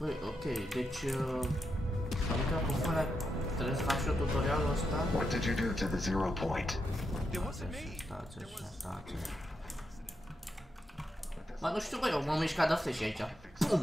Băi, ok, deci... Uh, am intrat pe foaia, trebuie să fac și eu tutorialul ăsta. What did you do to the zero point? Stați așa, stați așa. Bă, nu știu, băi, eu m-am mișcat de astea și aici. Pum!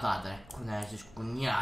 S-a dat dracu, ne-a zis cu nia.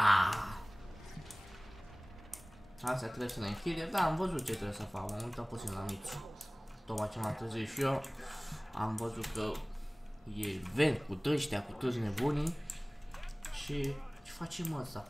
Asta trebuie să ne închide, da, am văzut ce trebuie să fac, m-am uitat puțin la mici. Tocmai ce m-am trezit și eu, am văzut că e vent cu ăștia, cu toți nebunii și ce facem ăsta?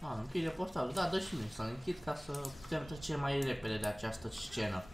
A, închide postalul, da, dă și mie să-l închid ca să putem trece mai repede de această scenă.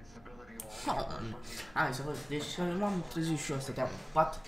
Instability wall. Hai să văd, deci m-am trezit și eu, stăteam în pat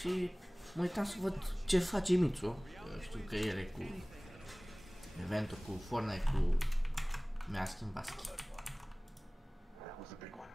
și mă uitam să văd ce face Mițu. Eu Știu că el e cu eventul cu Fortnite cu mi-a schimbat skin. That was a big one.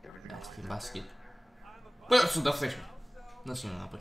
Everything Mi-a all right schimbat skin. Bă, eu sunt de fresh, mă. Nu sunt înapoi.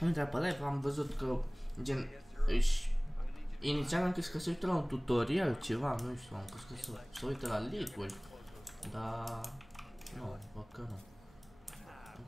Am intrat pe live, am văzut că gen își Inițial am crezut că se uită la un tutorial, ceva, nu știu, am crezut că se, se uită la leak-uri, dar nu, văd că nu.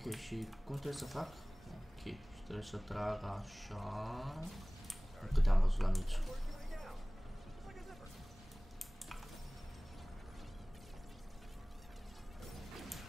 Ok, și cum trebuie să fac? Ok, și trebuie să trag așa, câte am văzut la mici.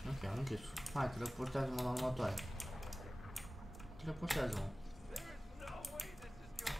Ok, am închis. Hai, teleportează-mă la următoare. Teleportează-mă.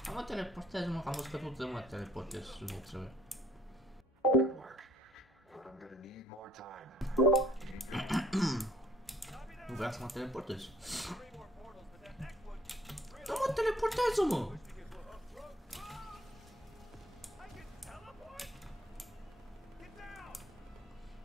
Am mă teleportează-mă, că am văzut că tu te mă teleportezi, nu mi trebuie. Good work. But I'm gonna need more time. Nu vreau să mă teleportez. Da, mă, teleportează-mă!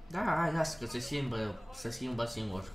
Da, hai, lasă că se schimbă, se schimbă singur.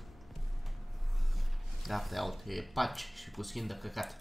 Da, te aud, e paci și cu skin de căcat.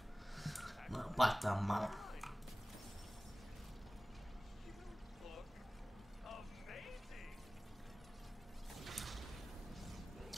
Mă, bata, mama.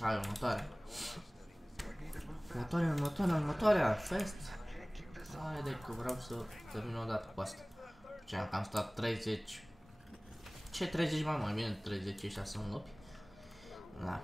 Hai, următoare. Următoarea, următoarea, următoarea, fest. Haide că vreau să termin o dată cu asta. Ce am cam stat 30. Ce 30 mai mai bine 36 în lopi. Da.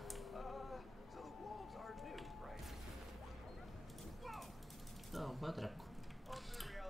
Da, bă dracu.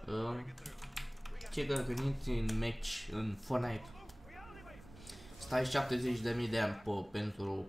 Um, ce găgăniți în match în Fortnite? Stai 70.000 de ani pe, pentru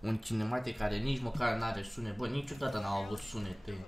un cinematic care nici măcar n-are sunet. Bă, niciodată n-au avut sunete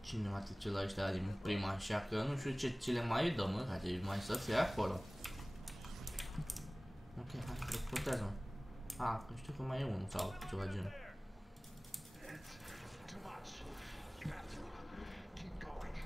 cinematice la ăștia din prima, așa că nu știu ce ți le mai dă, mă, ca deci mai să fie acolo. Ok, hai, teleportează-mă. A, că știu că mai e unul sau ceva genul. Too much. You got to keep going.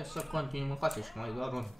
E, să continui în față și mai doar unul.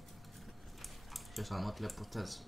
Ce să mă teleportez.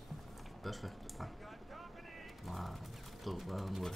Perfect, hai. Ma, tu, bă, în gură.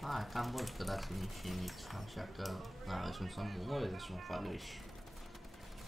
Hai, cam văzut că dați mici și mici, așa că n-aveți cum să mă mă să mă fac greși.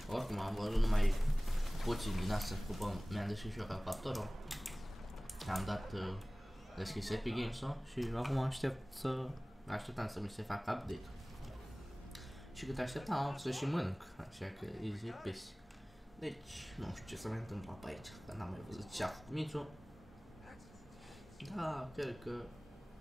Oricum am văzut numai puțin din asta scopă, mi-am deschis și eu calculatorul. Am dat uh, deschis Epic Games-ul și acum aștept să așteptam să mi se facă update. Și cât așteptam să și mănânc, așa că easy peasy. Deci, nu știu ce să mai întâmplă pe aici, că n-am mai văzut ce a făcut Mițu. Da, cred că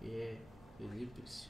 e easy peasy.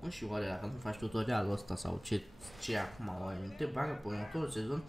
Nu știu oare dacă nu faci tutorialul ăsta sau ce, ce acum, oare nu te bagă pe următorul sezon?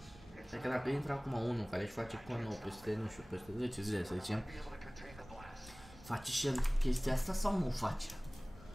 Adică dacă intră acum unul care își face con nou peste, nu știu, peste 10 zile să zicem, Be able to contain the blast. face și el chestia asta sau nu face?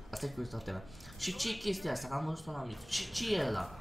Asta e curiozitatea mea. Și ce e chestia asta? Că am văzut-o la mic. Și ce e ăla?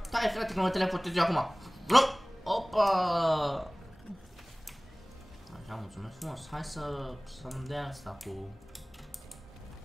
Stai frate că mă teleportez eu acum. Nu! Opa! Așa, mulțumesc frumos. Hai să, să-mi dea asta cu...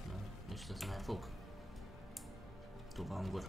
Nu, nici să mai fug. Tu va în gură.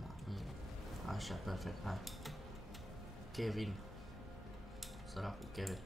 Da, mm, Așa, perfect, hai. Kevin. Săracul Kevin.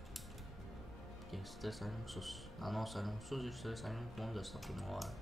Ok, trebuie să ajung sus. Dar nu o să ajung sus, deci trebuie să ajung pe unde ăsta prima oară.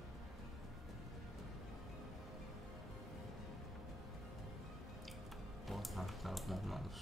Bun, hai, dar acum m-am dus.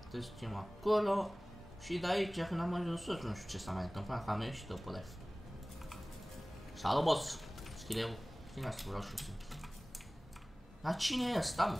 Trebuie să zicem acolo. Și de aici, când am ajuns sus, nu știu ce s-a mai întâmplat, că am ieșit pe live. Salut, boss! Schideu. Cine asta vreau și eu să Dar cine e ăsta, mă?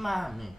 Mame.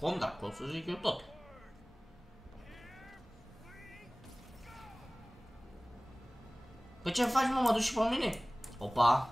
Cum dacă o să zic eu tot? Păi ce faci, mă, mă duci și pe mine? Opa!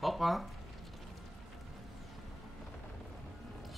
Opa!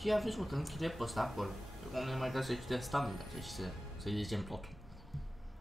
Și aveți, mă, că închide pe ăsta acolo. Cum ne mai trebuie să citeți stamina și să, să zicem totul.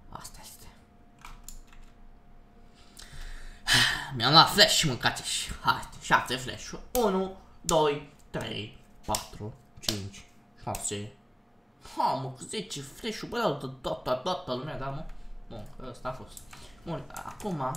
Asta este. Mi-am luat flash, mâncați-și. Hai, 7 flash 1, 2, 3, 4, 5, 6. Ha, mă, 10 flash-uri, bă, toată, toată, toată lumea, da, mă? Bun, că ăsta a fost. Bun, acum...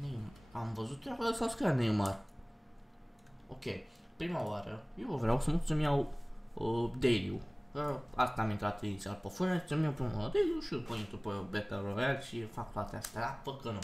Neymar. Am văzut treaba să scrie Neymar. Ok, prima oară, eu vreau să nu să-mi iau uh, daily Uh, asta am intrat inițial pe fână, să-mi iau prima oară daily și după intru pe Battle Royale și fac toate astea, da, pă că nu.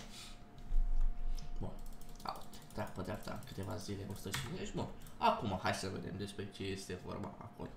Bun, uite, treacă pe dreapta în câteva zile, 150, bun. Acum, hai să vedem despre ce este vorba acolo.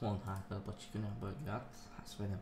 Bun, hai că după ce ne-am băgat, hai să vedem.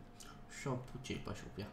Shop-ul, ce-i pe shop, ia.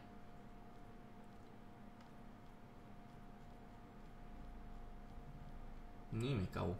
Nimic au.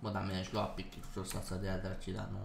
Bă, dar mi-aș lua picnic ăsta să dea draci, dar nu...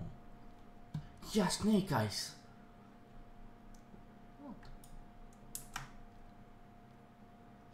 Ia Snake Eyes!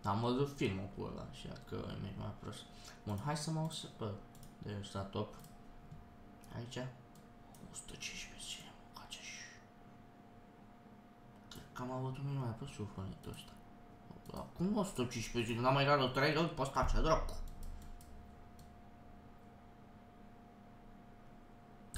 Am văzut filmul cu ăla, așa că mi-e mai prost. Bun, hai să mă aus pe de ăsta top. Aici. 115 zile, mă, caceș. Cred că am avut un mai pe sufletul ăsta. Acum 115 zile, n-am mai dat 3 ori pe ăsta, ce dracu.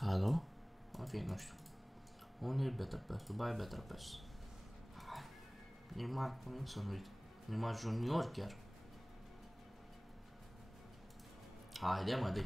Alo? În fine, nu știu. Unde e Better Pass? Dubai Better Pass. Neymar, cum să nu uit. Neymar Junior chiar. Haide mă, de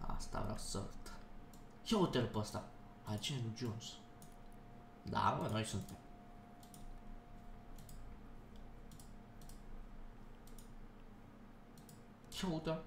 Asta vreau să văd. Ia uite-l pe ăsta. Agent Jones. Da, mă, noi suntem. Ia uite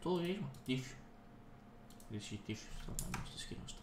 Tu ești, mă, Tifiu. Greșit Tifiu, sau mai nu știu skin ăsta.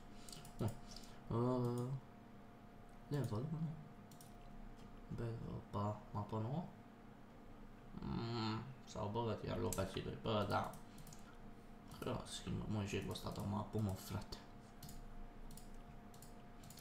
Bun. Uh, level 1. Battle, pa, mapă nouă. Mm, s-au băgat iar locații 2. Bă, da. Vreau să schimbăm mă jegul ăsta, dar mapă, mă, frate.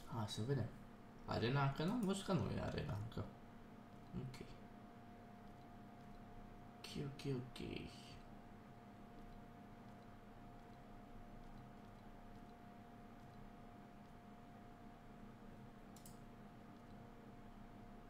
Hai să vedem. Arena încă n-am văzut că nu e arena încă. Ok. Ok, ok, ok.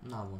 Na, bun.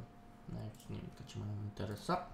N-ai nimic ce mă interesa.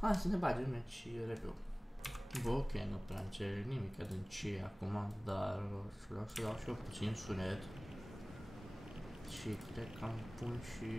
Hai să ne bagem meci review. Bă, ok, nu prea cer nimic adâncie acum, dar vreau să dau și eu puțin sunet. Și cred că am pun și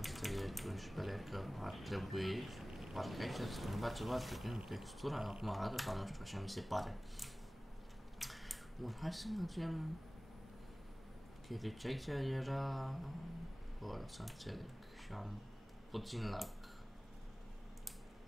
ăsta de 11 că ar trebui. Parcă aici se schimba ceva prin textura, acum arată sau nu știu, așa mi se pare. Bun, hai să mergem... Ok, deci aici era fără să înțeleg și am puțin lag.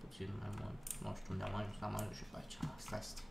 Puțin mai mult. Nu știu unde am ajuns, am ajuns și pe aici. Asta este.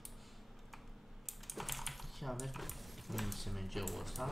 Și avem un SMG-ul ăsta.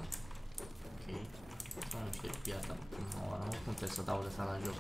Ok. Să nu știu piața prima oară. Nu cum trebuie să dau de la jos.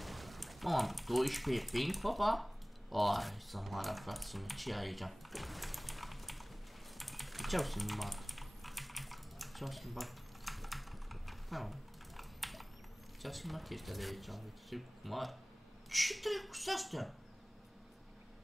Nu am 12 ping, papa. Oai, să moară frații mei. ce aici? Ce-au schimbat? Ce-au schimbat? Hai mă. Ce-a schimbat chestia de aici? Uite, ce cum are. Ce trebuie cu astea?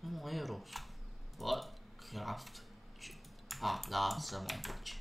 Nu, Eros. Bă, craft. Ce? A, lasă mă pace.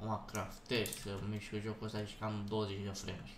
Mă craftez, să mișcă jocul ăsta și cam 20 de frame-uri.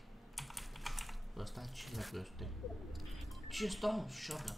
Ăsta ce dracu este? Ce ăsta mă? Shotgun.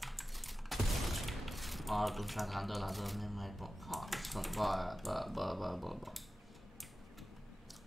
A, atunci shotgun de ăla dă mai bă. Ha, sunt, bă, bă, bă, bă, bă, bă.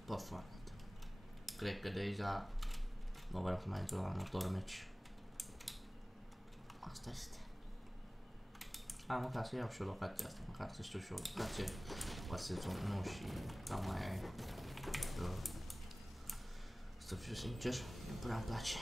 Bă, foarte. cred că deja nu vreau să mai intru la următorul meci. Asta este. A, măcar să iau și o locație asta, măcar să știu și o locație pe sezon 1 și cam mai e. Că, să fiu sincer, nu prea îmi place.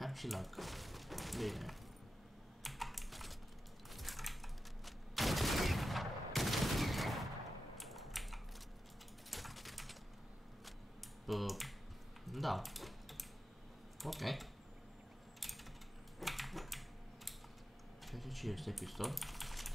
Am și lag. Bine. Uh, da. Ok. Ceea ce este pistol?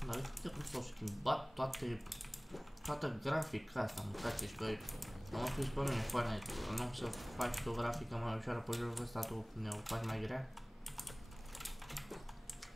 Dar uite cum s-au schimbat toate... Toată grafica asta, mâncați și băi. Am spus pe mine Fortnite, nu să faci tu o grafică mai ușoară pe jocul ăsta, tu ne o faci mai grea?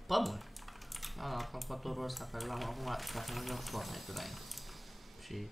Pă bun. Am luat calculatorul ăsta care l-am acum ca să nu joc Fortnite înainte. Și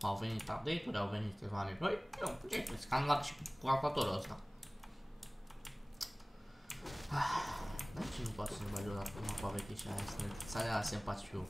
au venit update-uri, au venit ceva noi. Eu, ce crezi? Că am luat și calculatorul ăsta. Dar ce nu poate să ne bagi o dată mapa veche și aia să ne să ne lasem pați și eu.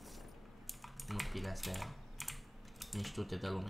Murpile astea neștiute de lume.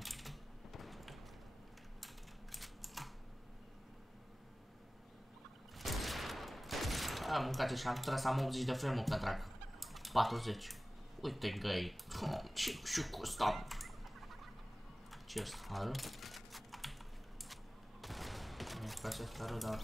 A, mâncați și am tras am 80 de frame-uri pe drag. 40. Uite găi. Oh, ce și cu ăsta? Ce stară? Mi-e place stară, dar...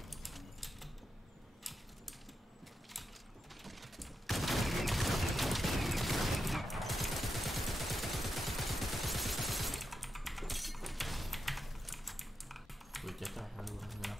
Uite, da, hai, da.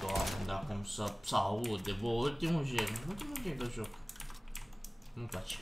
Doamne, dar cum să, să aude, bă, ultimul gen, ultimul gen de joc. Nu-mi place.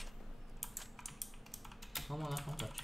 Mama, dacă îmi place.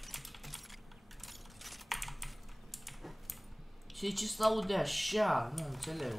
Și ce se aude așa? Nu înțeleg.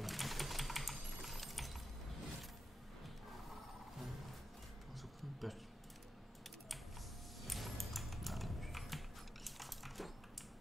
O să cumpăr.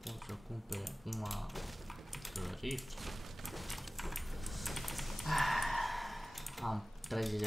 Pot să cumpere acum cărit. Am 30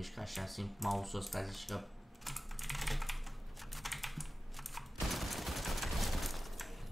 de frame când mișc așa, simt mouse-ul ăsta, zici că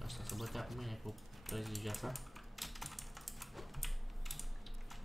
Asta se bătea cu mine cu 30 de asta.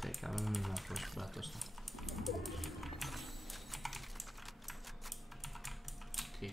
Cred că avem minima fost băiatul ăsta. Ok.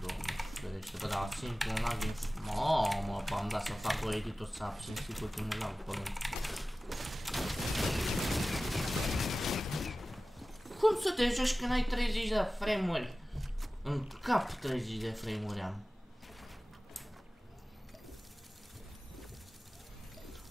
Doamne, ferește, bă, dar simt un lag din... Mamă, am dat să fac o editor să abțin sigur că nu lag pe lume. Cum să te joci când ai 30 de frame-uri? În cap 30 de frame-uri am.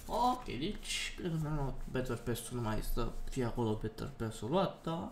Ok, deci cred că mi-am luat Better Pass-ul, nu mai stă fie acolo Better Pass-ul luat, dar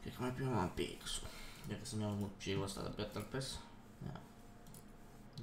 cred că mai primam PX-ul. Cred că să-mi iau și ăsta de Better Pass.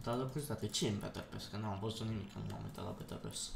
Dar curiozitate, ce e în Better Pass? Că n-am văzut nimic în momentul la Better Pass.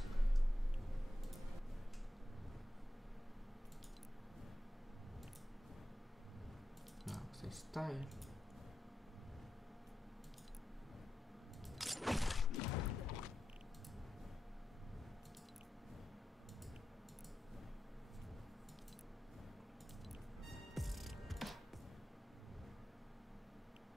Da, asta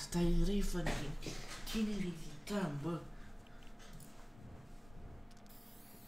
Asta e rifă din tinerii titan, bă.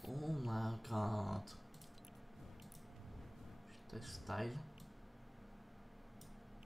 Oh my god. Uite style.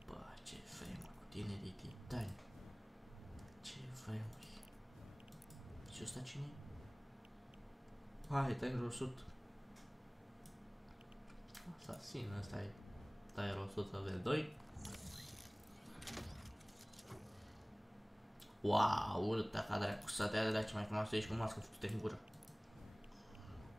Bă, ce frame cu tinerii titani. Ce frame-uri. Și ăsta cine e? Hai, Tiger 100. Asasin, ăsta e Tiger 100 de 2. Wow, urâtă ca dracu, să te ia de la ce mai frumoasă ești cu mască făcute în gură.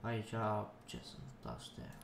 Aici, ce sunt astea?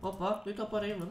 Opa, uite apare Evan.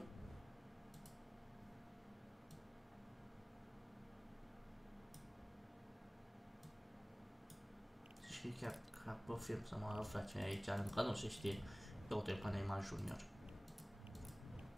Și chiar ca pe film să mă afla ce e aici, încă nu se știe. Eu te pe Neymar Junior.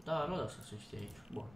Da, nu da să se știe aici, bun.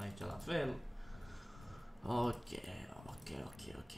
Aici la fel. Ok, ok, ok, ok.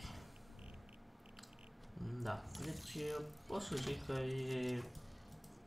Da, deci o să zic că e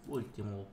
ultimul,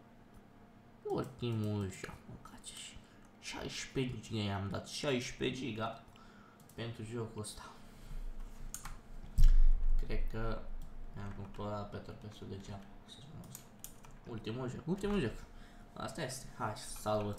ultimul joc, mâncați și 16 giga i-am dat, 16 giga pentru jocul ăsta. Cred că mi-am cumpărat Better PS-ul degeaba, să spun asta. Ultimul joc, ultimul joc. Asta este, hai, salut!